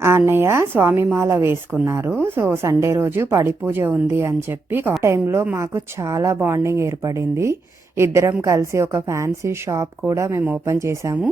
ఆ అన్నయ్య స్వామిమాల వేసుకున్నారు. సో సండే రోజు పడి పూజ ఉంది అని చెప్పి ఆ టైంలో మాకు చాలా బాండింగ్ ఏర్పడింది. ఇద్దరం కలిసి ఒక ఫ్యాన్సీ షాప్ కూడా మేము ఓపెన్ చేశాము.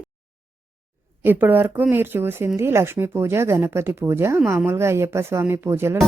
ఇప్పటి వరకు మీరు చూసింది లక్ష్మీ పూజ గణపతి పూజ. మామూలుగా అయ్యప్ప స్వామి పూజలో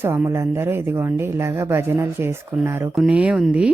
స్వాములందరూ ఇదిగోండి ఇలాగా భజనలు చేసుకున్నారు. కొనే ఉంది.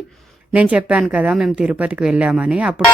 నేను చెప్పాను కదా మేము తిరుపతికి వెళ్ళామని. అప్పుడు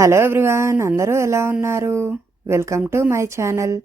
హలో ఎవ్రీవన్ అందరూ ఎలా ఉన్నారు? Welcome to my channel.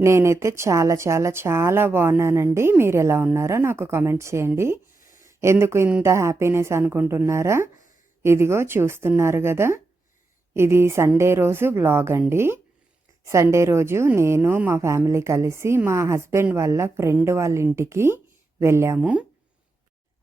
నేనైతే చాలా చాలా చాలా బాగున్నానండి. మీరు ఎలా ఉన్నారో నాకు కామెంట్ చేయండి. ఎందుకు ఇంత హ్యాపీనెస్ అనుకుంటున్నారా? ఇదిగో చూస్తున్నారు కదా. ఇది సండే రోజు బ్లాగ్ అండి. సండే రోజు నేను మా ఫ్యామిలీ కలిసి మా హస్బెండ్ వాళ్ళ ఫ్రెండ్ వాళ్ళ ఇంటికి వెళ్ళాము.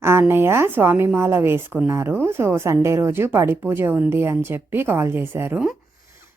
అన్నయ్య స్వామిమాల వేసుకున్నారు. సో సండే రోజు పడి పూజ ఉంది అని చెప్పి కాల్ చేశారు.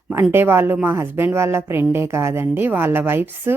అంటే వాళ్ళు మా హస్బెండ్ వాళ్ళ ఫ్రెండే కాదండి. వాళ్ళ వైఫ్స్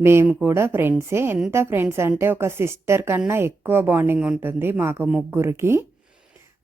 మేము కూడా ఫ్రెండ్సే. ఎంత ఫ్రెండ్స్ అంటే ఒక సిస్టర్ కన్నా ఎక్కువ బాండింగ్ ఉంటుంది మాకు ముగ్గురికి.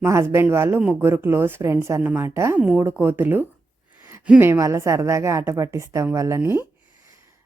మా హస్బెండ్ వాళ్ళు ముగ్గురు క్లోజ్ ఫ్రెండ్స్ అన్నమాట. మూడు కోతులు. మేము అలా సరదాగా ఆట పట్టిస్తాం వాళ్ళని.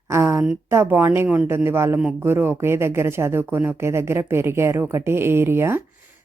అంత బాండింగ్ ఉంటుంది. వాళ్ళ ముగ్గురు ఒకే దగ్గర చదువుకొని ఒకే దగ్గర పెరిగారు. ఒకటే ఏరియా.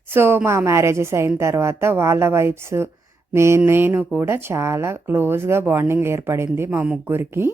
సో మా మ్యారేజెస్ అయిన తర్వాత వాళ్ళ వైఫ్స్ మే నేను కూడా చాలా క్లోజ్గా బాండింగ్ ఏర్పడింది మా ముగ్గురికి.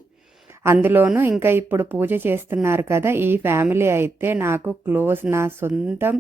అందులోనూ ఇంకా ఇప్పుడు పూజ చేస్తున్నారు కదా ఈ ఫ్యామిలీ అయితే నాకు క్లోజ్ నా సొంతం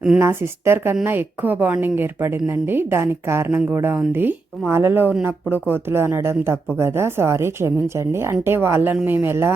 నా సిస్టర్ కన్నా ఎక్కువ బాండింగ్ ఏర్పడిందండి. దానికి కారణం కూడా ఉంది. మాలలో ఉన్నప్పుడు కోతులు అనడం తప్పు కదా. సారీ క్షమించండి. అంటే వాళ్ళను మేము ఎలా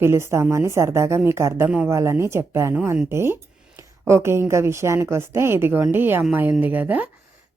పిలుస్తామని సరదాగా మీకు అర్థం అవ్వాలని చెప్పాను. అంతే. ఓకే ఇంకా విషయానికి వస్తే ఇదిగోండి ఈ అమ్మాయి ఉంది కదా.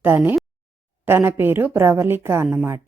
తనే తన పేరు ప్రవళిక అన్నమాట.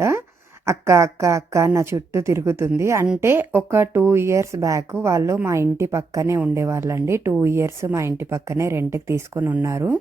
అక్క అక్క అక్క నా చుట్టూ తిరుగుతుంది. అంటే ఒక టూ ఇయర్స్ బ్యాక్ వాళ్ళు మా ఇంటి పక్కనే ఉండేవాళ్ళండి. టూ ఇయర్స్ మా ఇంటి పక్కనే రెంట్కి తీసుకొని ఉన్నారు.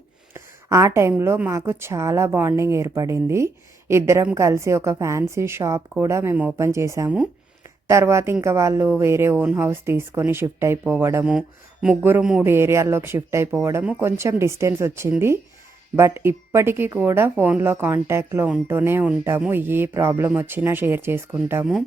ఆ టైంలో మాకు చాలా బాండింగ్ ఏర్పడింది. ఇద్దరం కలిసి ఒక ఫ్యాన్సీ షాప్ కూడా మేము ఓపెన్ చేశాము. తర్వాత ఇంకా వాళ్ళు వేరే ఓన్ హౌస్ తీసుకొని షిఫ్ట్ అయిపోవడము ముగ్గురు మూడు ఏరియాల్లోకి షిఫ్ట్ అయిపోవడము కొంచెం డిస్టెన్స్ వచ్చింది. బట్ ఇప్పటికీ కూడా ఫోన్లో కాంటాక్ట్లో ఉంటూనే ఉంటాము. ఏ ప్రాబ్లం వచ్చినా షేర్ చేసుకుంటాము.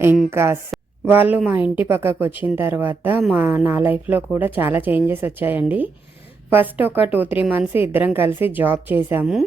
ఇంకా వాళ్ళు మా ఇంటి పక్కకు వచ్చిన తర్వాత మా నా లైఫ్లో కూడా చాలా చేంజెస్ వచ్చాయండి. ఫస్ట్ ఒక టూ త్రీ మంత్స్ ఇద్దరం కలిసి జాబ్ చేశాము.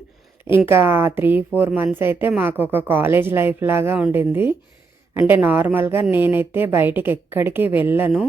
ఇంకా త్రీ ఫోర్ మంత్స్ అయితే మాకు ఒక కాలేజ్ లైఫ్ లాగా ఉండింది. అంటే నార్మల్గా నేనైతే బయటికి ఎక్కడికి వెళ్ళను.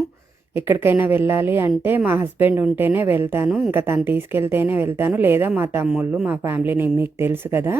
ఎక్కడికైనా వెళ్ళాలి అంటే మా హస్బెండ్ ఉంటేనే వెళ్తాను ఇంకా తను తీసుకెళ్తేనే వెళ్తాను లేదా మా తమ్ముళ్ళు మా ఫ్యామిలీని మీకు తెలుసు కదా.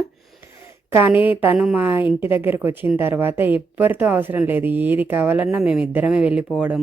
కానీ తను మా ఇంటి దగ్గరకు వచ్చిన తర్వాత ఎవరితో అవసరం లేదు. ఏది కావాలన్నా మేము ఇద్దరమే వెళ్ళిపోవడం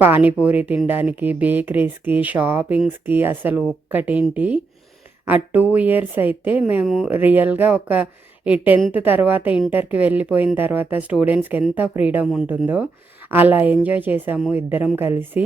పానీపూరి తినడానికి బేకరీస్కి షాపింగ్స్కి అసలు ఒక్కటేంటి? ఆ టూ ఇయర్స్ అయితే మేము రియల్గా ఒక ఈ టెన్త్ తర్వాత ఇంటర్కి వెళ్ళిపోయిన తర్వాత స్టూడెంట్స్కి ఎంత ఫ్రీడమ్ ఉంటుందో అలా ఎంజాయ్ చేసాము ఇద్దరం కలిసి.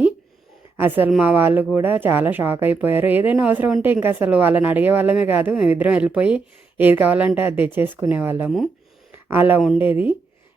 అసలు మా వాళ్ళు కూడా చాలా షాక్ అయిపోయారు. ఏదైనా అవసరం ఉంటే ఇంకా అసలు వాళ్ళని అడిగే వాళ్ళమే కాదు మేమిద్దరం వెళ్ళిపోయి ఏది కావాలంటే అది తెచ్చేసుకునే వాళ్ళము. అలా ఉండేది.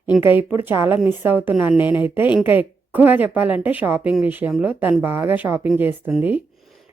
ఇంకా ఇప్పుడు చాలా మిస్ అవుతున్నాను నేనైతే. ఇంకా ఎక్కువ చెప్పాలంటే షాపింగ్ విషయంలో తను బాగా షాపింగ్ చేస్తుంది.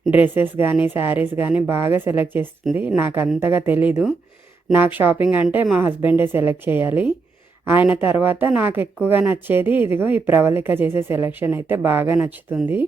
డ్రెస్సెస్ కానీ శారీస్ కానీ బాగా సెలెక్ట్ చేస్తుంది. నాకు అంతగా తెలీదు. నాకు షాపింగ్ అంటే మా హస్బెండే సెలెక్ట్ చేయాలి. ఆయన తర్వాత నాకు ఎక్కువగా నచ్చేది ఇదిగో ఈ ప్రవళిక చేసే సెలెక్షన్ అయితే బాగా నచ్చుతుంది.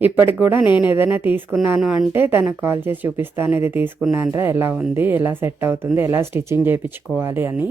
ఇప్పటికి కూడా నేను ఏదైనా తీసుకున్నాను అంటే తనకు కాల్ చేసి చూపిస్తాను ఇది తీసుకున్నానరా ఎలా ఉంది ఎలా సెట్ అవుతుంది ఎలా స్టిచ్చింగ్ చేయించుకోవాలి అని.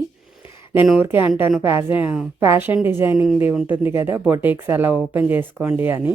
నేను ఊరికే అంటాను ఫ్యాషన్ ఫ్యాషన్ డిజైనింగ్ది ఉంటుంది కదా బొటిక్స్ అలా ఓపెన్ చేసుకోండి అని.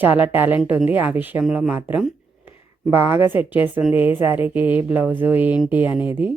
చాలా టాలెంట్ ఉంది ఆ విషయంలో మాత్రం. బాగా సెట్ చేస్తుంది ఏ శారీకి ఏ బ్లౌజు ఏంటి అనేది.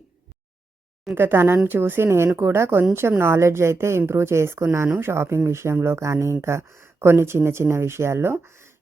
ఇంకా తనను చూసి నేను కూడా కొంచెం నాలెడ్జ్ అయితే ఇంప్రూవ్ చేసుకున్నాను షాపింగ్ విషయంలో కానీ ఇంకా కొన్ని చిన్న చిన్న విషయాల్లో.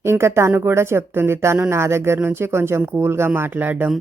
ఇంకా తను కూడా చెప్తుంది తను నా దగ్గర నుంచి కొంచెం కూల్గా మాట్లాడడం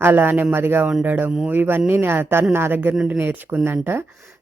అలా నెమ్మదిగా ఉండడము ఇవన్నీ తను నా దగ్గర నుండి నేర్చుకుందంట.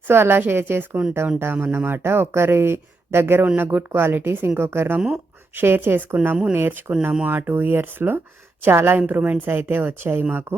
సో అలా షేర్ చేసుకుంటూ ఉంటామన్నమాట ఒకరి దగ్గర ఉన్న గుడ్ క్వాలిటీస్ ఇంకొకరము షేర్ చేసుకున్నాము నేర్చుకున్నాము ఆ టూ ఇయర్స్లో చాలా ఇంప్రూవ్మెంట్స్ అయితే వచ్చాయి మాకు.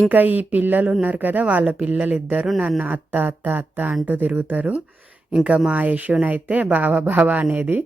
ఇంకా ఈ పిల్లలు ఉన్నారు కదా వాళ్ళ పిల్లలు ఇద్దరు నన్ను అత్త అత్త అత్త అంటూ తిరుగుతారు. ఇంకా మా యశునైతే బావ బావ అనేది.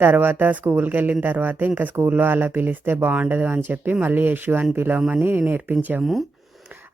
తర్వాత స్కూల్కి వెళ్ళిన తర్వాత ఇంకా స్కూల్లో అలా పిలిస్తే బాగుండదు అని చెప్పి మళ్ళీ యశు అని పిలవమని నేర్పించాము.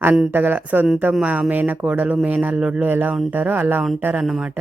అంతగా సొంత మా మేనకోడలు మేనల్లుళ్ళు ఎలా ఉంటారో అలా ఉంటారన్నమాట.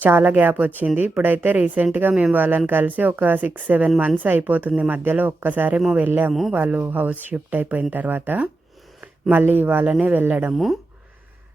చాలా గ్యాప్ వచ్చింది. ఇప్పుడైతే రీసెంట్గా మేము వాళ్ళని కలిసి ఒక సిక్స్ సెవెన్ మంత్స్ అయిపోతుంది. మధ్యలో ఒక్కసారేమో వెళ్ళాము. వాళ్ళు హౌస్ షిఫ్ట్ అయిపోయిన తర్వాత. మళ్ళీ ఇవాళనే వెళ్ళడము.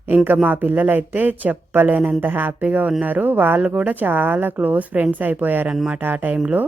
ఇంకా మా పిల్లలైతే చెప్పలేనంత హ్యాపీగా ఉన్నారు. వాళ్ళు కూడా చాలా క్లోజ్ ఫ్రెండ్స్ అయిపోయారనమాట ఆ టైంలో.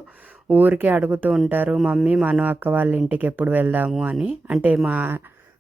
ఊరికే అడుగుతూ ఉంటారు మమ్మీ మను అక్క వాళ్ళ ఇంటికి ఎప్పుడు వెళ్దాము? అని. అంటే మా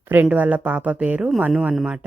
ఫ్రెండ్ వాళ్ళ పాప పేరు మను అనమాట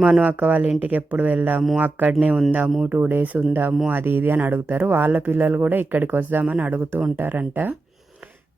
మను అక్క వాళ్ళ ఇంటికి ఎప్పుడు వెళ్దాము? అక్కడనే ఉందాము టూ డేస్ ఉందాము అది ఇది అని అడుగుతారు. వాళ్ళ పిల్లలు కూడా ఇక్కడికి వద్దామని అడుగుతూ ఉంటారంట.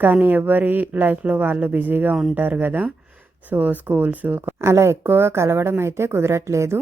కానీ ఎవరి లైఫ్లో వాళ్ళు బిజీగా ఉంటారు కదా సో స్కూల్స్ అలా ఎక్కువగా కలవడం అయితే కుదరట్లేదు.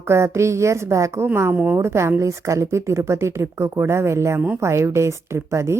ఒక త్రీ ఇయర్స్ బ్యాక్ మా మూడు ఫ్యామిలీస్ కలిపి తిరుపతి ట్రిప్కు కూడా వెళ్ళాము. ఫైవ్ డేస్ ట్రిప్ అది.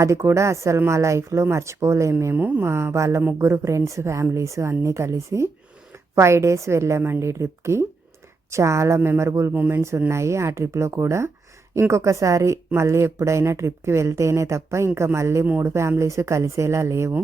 అది కూడా అస్సలు మా లైఫ్లో మర్చిపోలేము మేము. మా వాళ్ళ ముగ్గురు ఫ్రెండ్స్ ఫ్యామిలీస్ అన్నీ కలిసి ఫైవ్ డేస్ వెళ్ళామండి ట్రిప్కి. చాలా మెమరబుల్ మూమెంట్స్ ఉన్నాయి ఆ ట్రిప్లో కూడా. ఇంకొకసారి మళ్ళీ ఎప్పుడైనా ట్రిప్కి వెళ్తేనే తప్ప ఇంకా మళ్ళీ మూడు ఫ్యామిలీస్ కలిసేలా లేవు.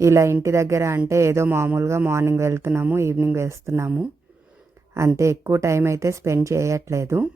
ఇలా ఇంటి దగ్గర అంటే ఏదో మామూలుగా మార్నింగ్ వెళ్తున్నాము ఈవినింగ్ వేస్తున్నాము. అంతే ఎక్కువ టైం అయితే స్పెండ్ చేయట్లేదు.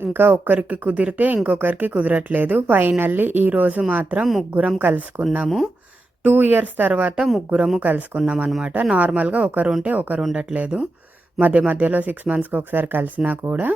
ఇంకా ఒక్కరికి కుదిరితే ఇంకొకరికి కుదరట్లేదు. ఫైనల్లీ ఈరోజు మాత్రం ముగ్గురం కలుసుకున్నాము. టూ ఇయర్స్ తర్వాత ముగ్గురము కలుసుకున్నాం అనమాట నార్మల్గా ఒకరు ఉంటే ఒకరు ఉండట్లేదు. మధ్య మధ్యలో సిక్స్ మంత్స్కి ఒకసారి కలిసినా కూడా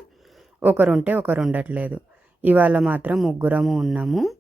ఒకరుంటే ఒకరు ఉండట్లేదు. ఇవాళ మాత్రం ముగ్గురము ఉన్నాము.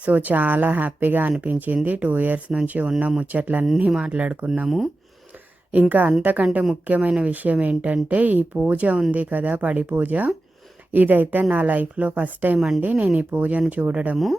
సో చాలా హ్యాపీగా అనిపించింది. టూ ఇయర్స్ నుంచి ఉన్న ముచ్చట్లన్నీ మాట్లాడుకున్నాము. ఇంకా అంతకంటే ముఖ్యమైన విషయం ఏంటంటే ఈ పూజ ఉంది కదా పడి పూజ. ఇదైతే నా లైఫ్లో ఫస్ట్ టైం అండి నేను ఈ పూజను చూడడము.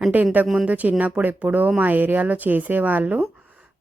అంటే ఇంతకుముందు చిన్నప్పుడు ఎప్పుడో మా ఏరియాలో చేసేవాళ్ళు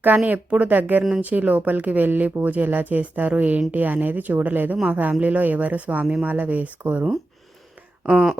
కానీ ఎప్పుడు దగ్గర నుంచి లోపలికి వెళ్ళి పూజ ఎలా చేస్తారు ఏంటి అనేది చూడలేదు. మా ఫ్యామిలీలో ఎవరు స్వామిమాల వేసుకోరు.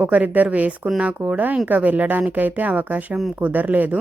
ఒకరిద్దరు వేసుకున్నా కూడా ఇంకా వెళ్ళడానికైతే అవకాశం కుదరలేదు.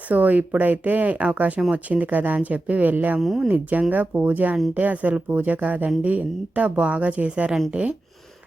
సో ఇప్పుడైతే అవకాశం వచ్చింది కదా అని చెప్పి వెళ్ళాము. నిజంగా పూజ అంటే అసలు పూజ కాదండి. ఎంత బాగా చేశారంటే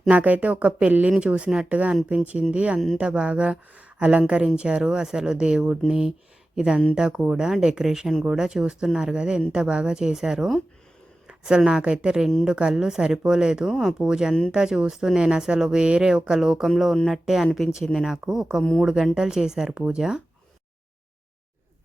నాకైతే ఒక పెళ్ళిని చూసినట్టుగా అనిపించింది. అంత బాగా అలంకరించారు అసలు దేవుడిని. ఇదంతా కూడా డెకరేషన్ కూడా చూస్తున్నారు కదా ఎంత బాగా చేశారో. అసలు నాకైతే రెండు కళ్ళు సరిపోలేదు. ఆ పూజ అంతా చూస్తూ నేను అసలు వేరే ఒక లోకంలో ఉన్నట్టే అనిపించింది నాకు. ఒక మూడు గంటలు చేశారు పూజ.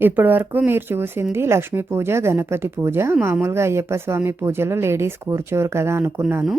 ఇప్పటి వరకు మీరు చూసింది లక్ష్మీ పూజ గణపతి పూజ. మామూలుగా అయ్యప్ప స్వామి పూజలో లేడీస్ కూర్చోరు కదా అనుకున్నాను.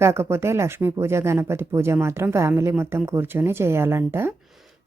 కాకపోతే లక్ష్మీ పూజ గణపతి పూజ మాత్రం ఫ్యామిలీ మొత్తం కూర్చొని చేయాలంట.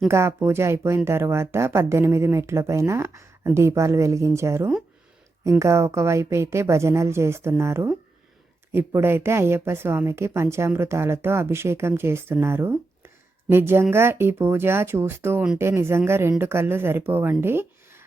ఇంకా ఆ పూజ అయిపోయిన తర్వాత పద్దెనిమిది మెట్ల పైన దీపాలు వెలిగించారు. ఇంకా ఒకవైపు అయితే భజనలు చేస్తున్నారు. ఇప్పుడైతే అయ్యప్ప స్వామికి పంచామృతాలతో అభిషేకం చేస్తున్నారు. నిజంగా ఈ పూజ చూస్తూ ఉంటే నిజంగా రెండు కళ్ళు సరిపోవండి.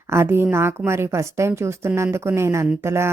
అది నాకు మరి ఫస్ట్ టైం చూస్తున్నందుకు నేను అంతలా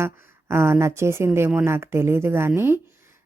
నచ్చేసిందేమో నాకు తెలియదు కానీ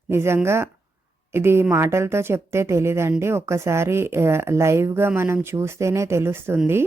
నిజంగా ఇది మాటలతో చెప్తే తెలియదండి ఒక్కసారి లైవ్గా మనం చూస్తేనే తెలుస్తుంది.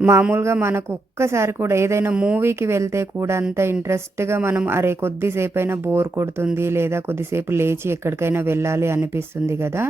మామూలుగా మనకు ఒక్కసారి కూడా ఏదైనా మూవీకి వెళ్తే కూడా అంత ఇంట్రెస్ట్గా మనం అరే కొద్దిసేపు అయినా బోర్ కొడుతుంది లేదా కొద్దిసేపు లేచి ఎక్కడికైనా వెళ్ళాలి అనిపిస్తుంది కదా.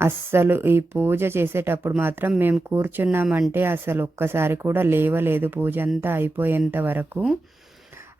అస్సలు ఈ పూజ చేసేటప్పుడు మాత్రం మేము కూర్చున్నామంటే అసలు ఒక్కసారి కూడా లేవలేదు పూజ అంతా అయిపోయేంత వరకు.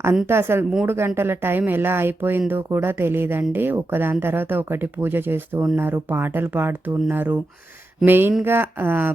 అంతా అసలు మూడు గంటల టైం ఎలా అయిపోయిందో కూడా తెలియదండి. ఒకదాని తర్వాత ఒకటి పూజ చేస్తూ ఉన్నారు పాటలు పాడుతూ ఉన్నారు. మెయిన్గా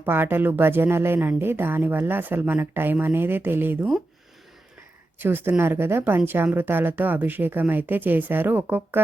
పాటలు భజనలేనండి. దానివల్ల అసలు మనకు టైం అనేది తెలీదు. చూస్తున్నారు కదా పంచామృతాలతో అభిషేకం అయితే చేశారు. ఒక్కొక్క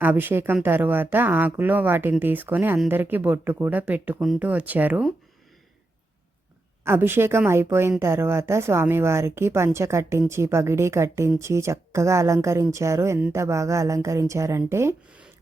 అభిషేకం తర్వాత ఆకులో వాటిని తీసుకొని అందరికీ బొట్టు కూడా పెట్టుకుంటూ వచ్చారు. అభిషేకం అయిపోయిన తర్వాత స్వామివారికి పంచ కట్టించి పగిడి కట్టించి చక్కగా అలంకరించారు. ఎంత బాగా అలంకరించారంటే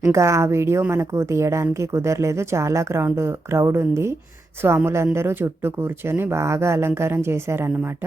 ఇంకా ఆ వీడియో మనకు తీయడానికి కుదరలేదు. చాలా క్రౌడ్ క్రౌడ్ ఉంది. స్వాములందరూ చుట్టూ కూర్చొని బాగా అలంకారం చేశారన్నమాట.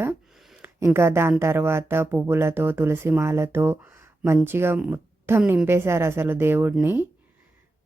ఇంకా దాని తర్వాత పువ్వులతో తులసి మాలతో మంచిగా మొత్తం నింపేశారు అసలు దేవుడిని.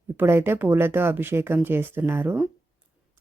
ఇప్పుడైతే పూలతో అభిషేకం చేస్తున్నారు.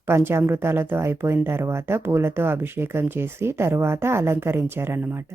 పంచామృతాలతో అయిపోయిన తర్వాత పూలతో అభిషేకం చేసి తర్వాత అలంకరించారన్నమాట.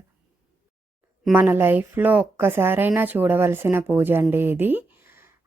మన లైఫ్లో ఒక్కసారైనా చూడవలసిన పూజ అండి ఇది.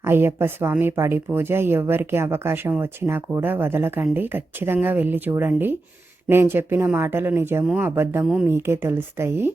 అయ్యప్ప స్వామి పడి పూజ. ఎవరికి అవకాశం వచ్చినా కూడా వదలకండి. ఖచ్చితంగా వెళ్ళి చూడండి. నేను చెప్పిన మాటలు నిజము అబద్ధము మీకే తెలుస్తాయి.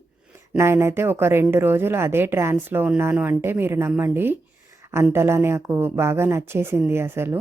నేనైతే ఒక రెండు రోజులు అదే ట్రాన్స్లో ఉన్నాను అంటే మీరు నమ్మండి. అంతలా నాకు బాగా నచ్చేసింది అసలు.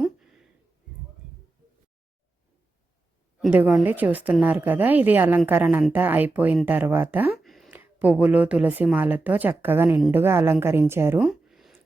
ఇదిగోండి చూస్తున్నారు కదా ఇది అలంకరణ అంతా అయిపోయిన తర్వాత పువ్వులు తులసి మాలతో చక్కగా నిండుగా అలంకరించారు.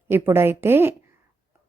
ఇప్పుడైతే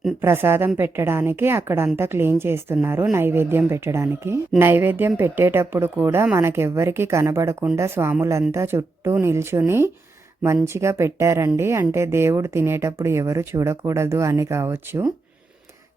ప్రసాదం పెట్టడానికి అక్కడంతా క్లీన్ చేస్తున్నారు నైవేద్యం పెట్టడానికి. నైవేద్యం పెట్టేటప్పుడు కూడా మనకెవ్వరికి కనబడకుండా స్వాములంతా చుట్టూ నిల్చుని మంచిగా పెట్టారండి. అంటే దేవుడు తినేటప్పుడు ఎవరు చూడకూడదు అని కావచ్చు.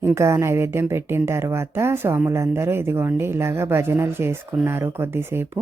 ఇంకా నైవేద్యం పెట్టిన తర్వాత స్వాములందరూ ఇదిగోండి ఇలాగా భజనలు చేసుకున్నారు కొద్దిసేపు.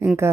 ఇంకా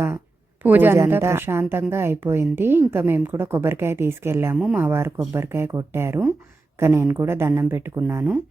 పూజ అంతా ప్రశాంతంగా అయిపోయింది. ఇంకా మేము కూడా కొబ్బరికాయ తీసుకెళ్ళాము. మా వారు కొబ్బరికాయ కొట్టారు. ఇంకా నేను కూడా దండం పెట్టుకున్నాను.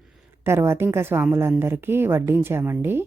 తర్వాత ఇంకా స్వాములందరికీ వడ్డించామండి.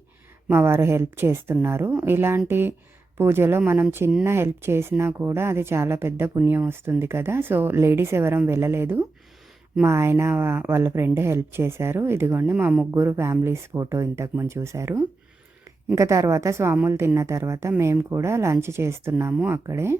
మా వారు హెల్ప్ చేస్తున్నారు. ఇలాంటి పూజలో మనం చిన్న హెల్ప్ చేసినా కూడా అది చాలా పెద్ద పుణ్యం వస్తుంది కదా. సో లేడీస్ ఎవరం వెళ్ళలేదు. మా ఆయన వాళ్ళ ఫ్రెండ్ హెల్ప్ చేశారు. ఇదిగోండి మా ముగ్గురు ఫ్యామిలీస్ ఫోటో ఇంతకుముందు చూశారు. ఇంకా తర్వాత స్వాములు తిన్న తర్వాత మేము కూడా లంచ్ చేస్తున్నాము అక్కడే.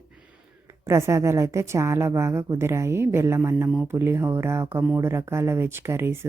ప్రసాదాలు అయితే చాలా బాగా కుదిరాయి. బెల్లం అన్నము పులిహోర ఒక మూడు రకాల వెజ్ కర్రీస్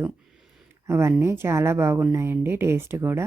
అవన్నీ చాలా బాగున్నాయండి. టేస్ట్ కూడా.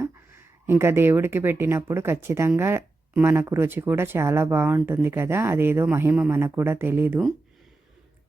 ఇంకా దేవుడికి పెట్టినప్పుడు ఖచ్చితంగా మనకు రుచి కూడా చాలా బాగుంటుంది కదా. అదేదో మహిమ మనకు కూడా తెలీదు.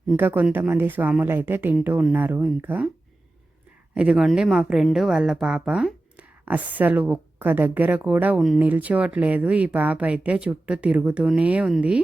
ఇంకా కొంతమంది స్వాములు అయితే తింటూ ఉన్నారు ఇంకా. ఇదిగోండి మా ఫ్రెండ్ వాళ్ళ పాప. అస్సలు ఒక్క దగ్గర కూడా నిల్చోవట్లేదు. ఈ పాప అయితే చుట్టూ తిరుగుతూనే ఉంది.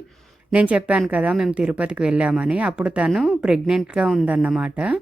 నేను చెప్పాను కదా మేము తిరుపతికి వెళ్ళామని. అప్పుడు తను ప్రెగ్నెంట్గా ఉందన్నమాట.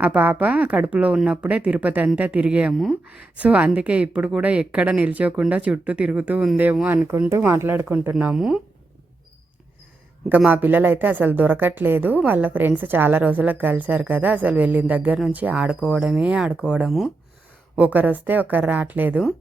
ఆ పాప కడుపులో ఉన్నప్పుడే తిరుపతి అంతా తిరిగాము. సో అందుకే ఇప్పుడు కూడా ఎక్కడ నిల్చోకుండా చుట్టూ తిరుగుతూ ఉందేమో అనుకుంటూ మాట్లాడుకుంటున్నాము. ఇంకా మా పిల్లలైతే అసలు దొరకట్లేదు. వాళ్ళ ఫ్రెండ్స్ చాలా రోజులకు కలిశారు కదా అసలు వెళ్ళిన దగ్గర నుంచి ఆడుకోవడమే ఆడుకోవడము. ఒకరు వస్తే ఒకరు రావట్లేదు.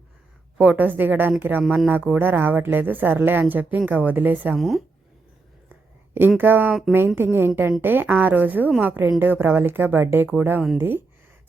ఫొటోస్ దిగడానికి రమ్మన్నా కూడా రావట్లేదు. సర్లే అని చెప్పి ఇంకా వదిలేసాము ఇంకా మెయిన్ థింగ్ ఏంటంటే ఆ రోజు మా ఫ్రెండ్ ప్రవళిక బర్త్డే కూడా ఉంది.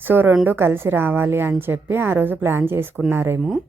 సో రెండు కలిసి రావాలి అని చెప్పి ఆ రోజు ప్లాన్ చేసుకున్నారేమో.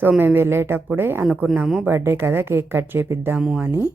సో మేము వెళ్ళేటప్పుడే అనుకున్నాము బర్త్డే కదా కేక్ కట్ చేపిద్దాము అని.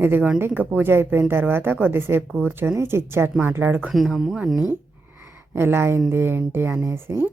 ఇదిగోండి ఇంకా పూజ అయిపోయిన తర్వాత కొద్దిసేపు కూర్చొని చిచ్చాట్ మాట్లాడుకున్నాము అన్నీ. ఎలా అయింది ఏంటి అనేసి.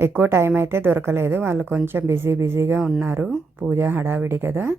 ఎక్కువ టైం అయితే దొరకలేదు వాళ్ళు కొంచెం బిజీ బిజీగా ఉన్నారు. పూజ హడావిడి కదా.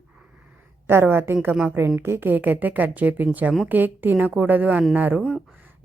తర్వాత ఇంకా మా ఫ్రెండ్కి కేక్ అయితే కట్ చేయించాము కేక్ తినకూడదు అన్నారు.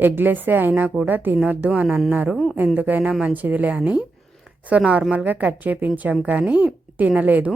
ఎగ్లెస్సే అయినా కూడా తినొద్దు అని అన్నారు. ఎందుకైనా మంచిదిలే అని. సో నార్మల్గా కట్ చేయించాం కానీ తినలేదు.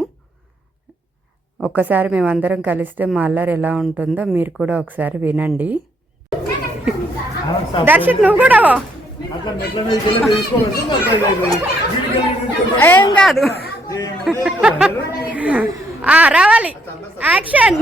ఒక్కసారి మేమందరం కలిస్తే మా అల్లరి ఎలా ఉంటుందో మీరు కూడా ఒకసారి వినండి. దర్శక్ నువ్వు కూడా ఏం కాదు. రావాలి. యాక్షన్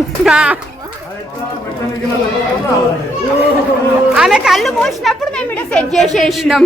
ఆమె కళ్ళు మూసినప్పుడు మేము ఇక్కడ సెట్ చేసేసినాం.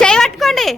చేయి పట్టుకోండి.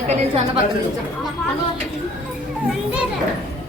ఇక్కడ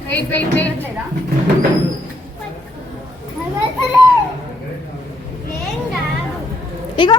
నుంచి అన్న పక్కన నుంచి ఇగో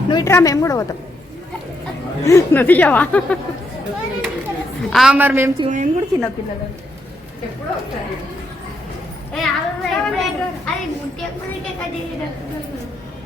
నువ్వు ఇట్రా మేము కూడా పోతాం నువ్వు తీయవా ఆ, మరి మేము చూ- మేము కూడా చిన్న పిల్లలు అది ముట్టి ఎప్పుడైతే కది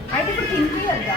అయితే ఇప్పుడు తినిపియొద్దా?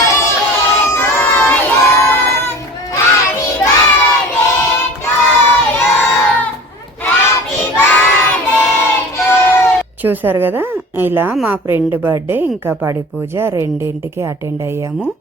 చూసారు కదా ఇలా మా ఫ్రెండ్ బర్త్డే ఇంకా పడి పూజ రెండింటికి అటెండ్ అయ్యాము.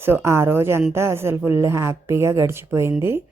సో ఆ రోజంతా అసలు ఫుల్ హ్యాపీగా గడిచిపోయింది.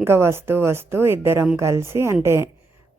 ఇంకా వస్తూ వస్తూ ఇద్దరం కలిసి అంటే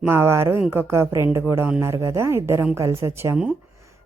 మా వారు ఇంకొక ఫ్రెండ్ కూడా ఉన్నారు కదా ఇద్దరం కలిసి వచ్చాము.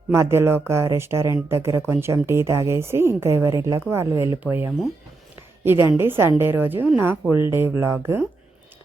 మధ్యలో ఒక రెస్టారెంట్ దగ్గర కొంచెం టీ తాగేసి ఇంకా ఎవరిళ్ళకు వాళ్ళు వెళ్ళిపోయాము. ఇదండి సండే రోజు నా ఫుల్ డే వ్లాగ్.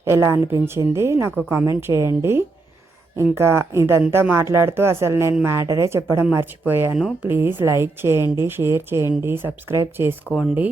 ఎలా అనిపించింది? నాకు కామెంట్ చేయండి. ఇంకా ఇదంతా మాట్లాడుతూ అసలు నేను మ్యాటరే చెప్పడం మర్చిపోయాను. ప్లీజ్ లైక్ చేయండి షేర్ చేయండి సబ్స్క్రైబ్ చేసుకోండి.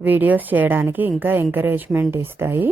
వీడియోస్ చేయడానికి ఇంకా ఎంకరేజ్మెంట్ ఇస్తాయి.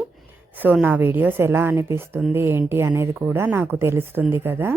సో నా వీడియోస్ ఎలా అనిపిస్తుంది ఏంటి అనేది కూడా నాకు తెలుస్తుంది కదా.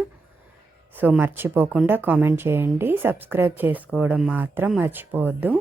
సో మర్చిపోకుండా కామెంట్ చేయండి. సబ్స్క్రైబ్ చేసుకోవడం మాత్రం మర్చిపోవద్దు.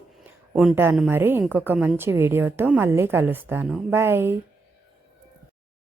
ఉంటాను మరి ఇంకొక మంచి వీడియోతో మళ్ళీ కలుస్తాను. బాయ్.